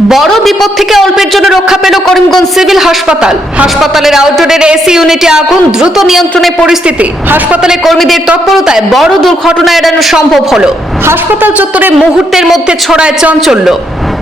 বড় বিপদ থেকে অল্পের জন্য রক্ষা পেল করিমগঞ্জ সিভিল হাসপাতাল। হাসপাতালের আউটডোরের এসি ইউনিটে আগুন দ্রুত নিয়ন্ত্রণে পরিস্থিতি। হাসপাতালে কর্মীদের তৎপরতায় বড় দুর্ঘটনা এড়ানো সম্ভব হলো। হাসপাতাল চত্বরে মুহূর্তের মধ্যে ছড়ায় চাঞ্চল্য।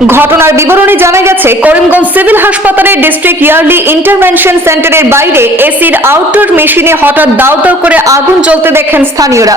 ঘটনার বিবরণী জানা গেছে, করিমগঞ্জ সিভিল হাসপাতালের ডিস্ট্রিক্ট ইয়ারলি ইন্টারভেনশন সেন্টারের বাইরে এসির আউটডোর মেশিনে হঠাৎ দাউ দাউ করে আগুন জ্বলতে দেখেন স্থানীয়রা।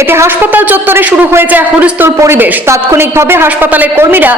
এতে হাসপাতাল চত্বরে শুরু হয়ে যায় হুলস্থুল পরিবেশ। তাৎক্ষণিকভাবে হাসপাতালের কর্মীরা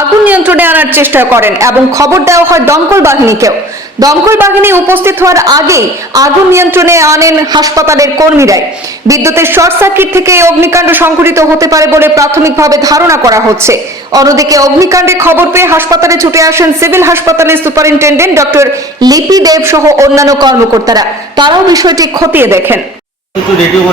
আগুন নিয়ন্ত্রণে আনার চেষ্টা করেন এবং খবর দেওয়া হয় দমকল বাহিনীকেও। দমকল বাহিনী উপস্থিত হওয়ার আগেই আগুন নিয়ন্ত্রণে আনেন হাসপাতালের কর্মীরাই। বিদ্যুতের শর্ট সার্কিট থেকে অগ্নিকাণ্ড সংঘটিত হতে পারে বলে প্রাথমিকভাবে ধারণা করা হচ্ছে। অন্যদিকে অগ্নিকাণ্ডের খবর পেয়ে হাসপাতালে ছুটে আসেন সিভিল হাসপাতালের সুপারিনটেন্ডেন্ট ডক্টর লিপি দেব সহ অন্যান্য কর্মকর্তারা। তারাও বিষয়টি খতিয়ে দেখেন।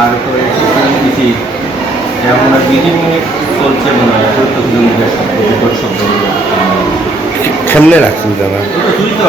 আর মিনিট চলছে মনে হয় শব্দ কেমনে চুরি তো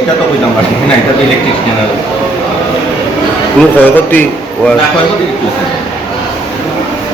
এটা তো পারছি না এটা তো ইলেকট্রিশিয়ান আর কোনো ক্ষয়ক্ষতি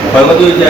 ক্ষয়ক্ষতি হয়েছে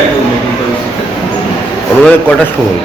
অনুমানিক কটার সময়?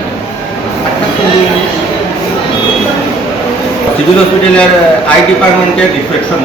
সিভিল হসপিটালের আই ডিপার্টমেন্টের রিফ্লেকশন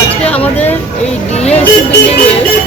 আজকে আমাদের এই ডিএসসি বিল্ডিংয়ের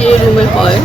যে রুমে হয়,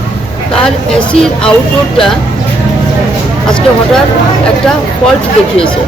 তার এসির আউটডোরটা আজকে হঠাৎ একটা ফল্ট দেখিয়েছে।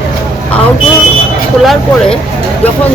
আউটডোর খোলার পরে যখন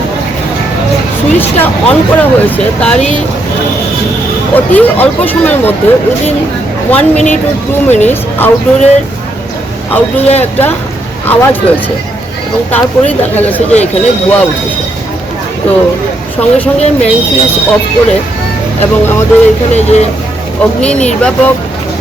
সুইচটা অন করা হয়েছে, তারই অতি অল্প সময়ের মধ্যে উইদিন ওয়ান মিনিট ও টু মিনিটস আউটডোরের আউটডোরে একটা আওয়াজ হয়েছে এবং তারপরেই দেখা গেছে যে এখানে ধোয়া উঠেছে। তো সঙ্গে সঙ্গে মেইন সুইচ অফ করে এবং আমাদের এখানে যে অগ্নি নির্বাপক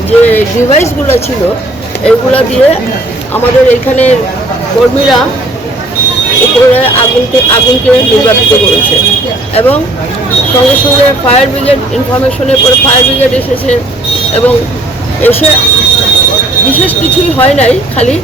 যে ডিভাইসগুলো ছিল, এগুলো দিয়ে আমাদের এখানের কর্মীরা উপরে আগুনকে আগুনকে নির্বাপিত করেছে। এবং সঙ্গে সঙ্গে ফায়ার ব্রিগেড ইনফরমেশনের পরে ফায়ার ব্রিগেড এসেছে এবং এসে বিশেষ কিছুই হয় নাই, খালি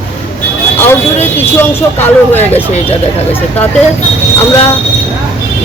আউটডোরের কিছু অংশ কালো হয়ে গেছে, এটা দেখা গেছে। তাতে আমরা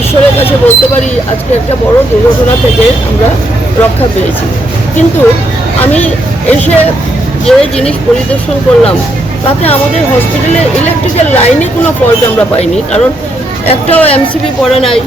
ঈশ্বরের কাছে বলতে পারি, আজকে একটা বড় দুর্ঘটনা থেকে আমরা রক্ষা পেয়েছি। কিন্তু আমি এসে যে জিনিস পরিদর্শন করলাম, তাতে আমাদের হসপিটালে ইলেকট্রিক্যাল লাইনে কোনো ফল্ট আমরা পাইনি। কারণ একটাও এমসিবি পড়ে নাই,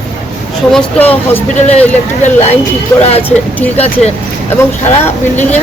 সমস্ত হসপিটালে ইলেকট্রিক্যাল লাইন ঠিক করা আছে, ঠিক আছে, এবং সারা বিল্ডিংয়ে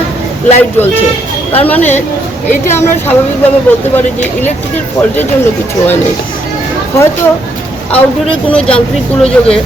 লাইট জ্বলছে। তার মানে এটা আমরা স্বাভাবিকভাবে বলতে পারি যে ইলেকট্রিকের ফল্টের জন্য কিছু হয়নি। হয়তো আউটডোরে কোনো যান্ত্রিক গোলযোগে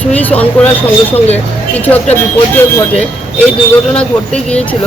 সুইচ অন করার সঙ্গে সঙ্গে কিছু একটা বিপর্যয় ঘটে। এই দুর্ঘটনা ঘটতে গিয়েছিল,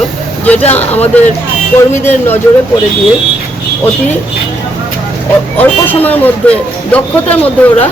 যেটা আমাদের কর্মীদের নজরে পড়ে দিয়ে অতি অল্প সময়ের মধ্যে, দক্ষতার মধ্যে ওরা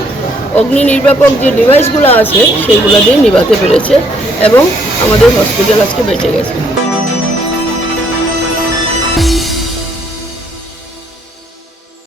অগ্নি নির্বাপক যে ডিভাইসগুলো আছে সেইগুলো দিয়ে নিভাতে পেরেছে এবং আমাদের হসপিটাল আজকে বেঁচে গেছে।